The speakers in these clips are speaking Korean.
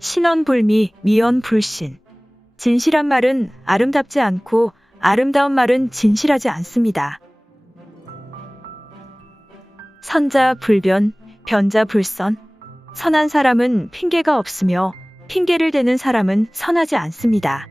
신원불미, 미연불신. 진실한 말은 아름답지 않고 아름다운 말은 진실하지 않습니다. 선자 불변, 변자 불선. 선한 사람은 핑계가 없으며 핑계를 대는 사람은 선하지 않습니다.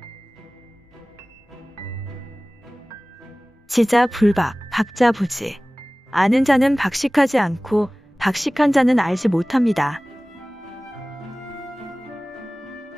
지자 불박, 박자 부지. 아는 자는 박식하지 않고 박식한 자는 알지 못합니다.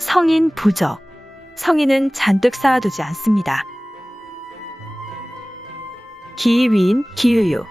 성인 부적. 성인은 잔뜩 쌓아두지 않습니다. 기위인 기유유.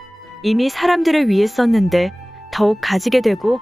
이미 사람들을 위해 썼는데 더욱 가지게 되고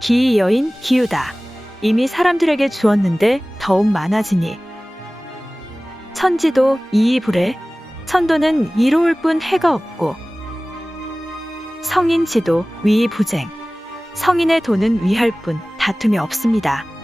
기여인 기유다. 이미 사람들에게 주었는데 더욱 많아지니 천지도 이이불에 천도는 이로울 뿐 해가 없고 성인지도 위이부쟁 성인의 도는 위할 뿐 다툼이 없습니다.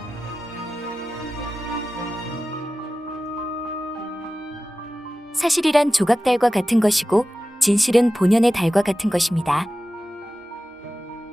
사실이란 조각달과 같은 것이고 진실은 본연의 달과 같은 것입니다.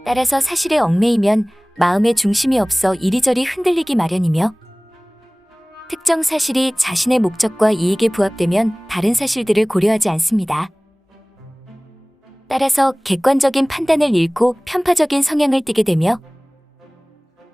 따라서 사실에 얽매이면 마음의 중심이 없어 이리저리 흔들리기 마련이며 특정 사실이 자신의 목적과 이익에 부합되면 다른 사실들을 고려하지 않습니다. 따라서 객관적인 판단을 잃고 편파적인 성향을 띠게 되며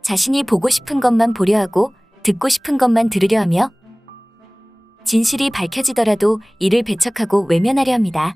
자신이 보고 싶은 것만 보려 하고 듣고 싶은 것만 들으려 하며 진실이 밝혀지더라도 이를 배척하고 외면하려 합니다.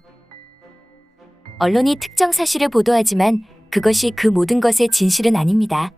언론이 특정 사실을 보도하지만 그것이 그 모든 것의 진실은 아닙니다.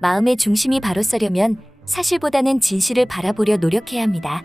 마음의 중심이 바로 서려면 사실보다는 진실을 바라보려 노력해야 합니다.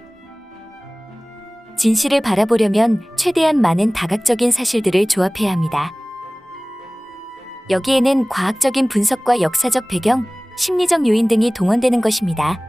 진실을 바라보려면 최대한 많은 다각적인 사실들을 조합해야 합니다. 여기에는 과학적인 분석과 역사적 배경, 심리적 요인 등이 동원되는 것입니다.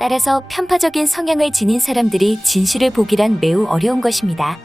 따라서 편파적인 성향을 지닌 사람들이 진실을 보기란 매우 어려운 것입니다.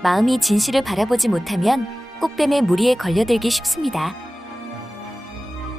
마음이 진실을 바라보지 못하면 꽃뱀의 무리에 걸려들기 쉽습니다.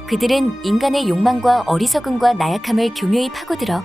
그들은 인간의 욕망과 어리석음과 나약함을 교묘히 파고들어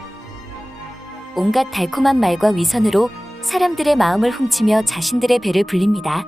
온갖 달콤한 말과 위선으로 사람들의 마음을 훔치며 자신들의 배를 불립니다.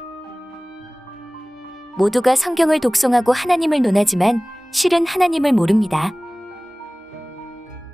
모두가 성경을 독송하고 하나님을 논하지만 실은 하나님을 모릅니다.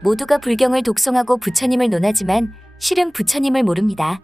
모두가 불경을 독송하고 부처님을 논하지만 실은 부처님을 모릅니다.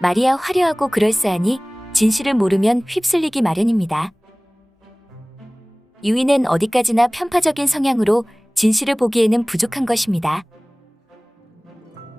말이야 화려하고 그럴싸하니 진실을 모르면 휩쓸리기 마련입니다. 유인은 어디까지나 편파적인 성향으로 진실을 보기에는 부족한 것입니다.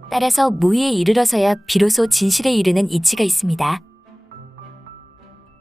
따라서 무의에 이르러서야 비로소 진실에 이르는 이치가 있습니다.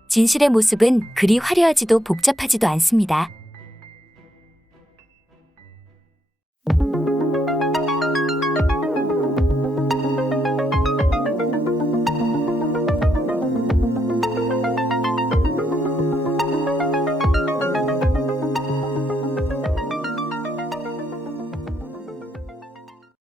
진실의 모습은 그리 화려하지도 복잡하지도 않습니다.